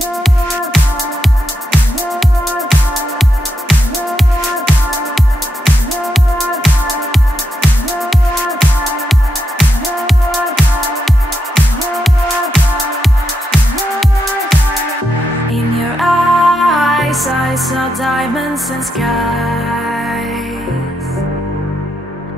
In your eyes, I saw diamonds and skies.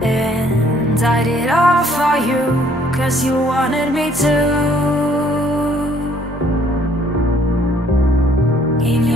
And I did all for you, cause you wanted me to.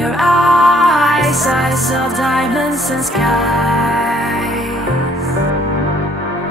Your eyes, I saw diamonds and skies.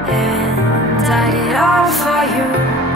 And I did all for you,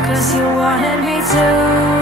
cause you wanted me to.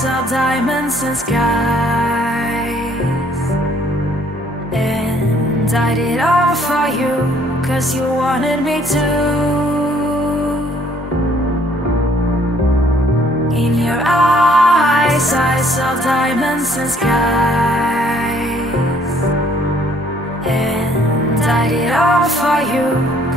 Saw diamonds and skies. And I did all for you, cause you wanted me to. In your eyes, I saw diamonds and skies. And I did all for you,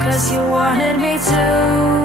cause you wanted me to.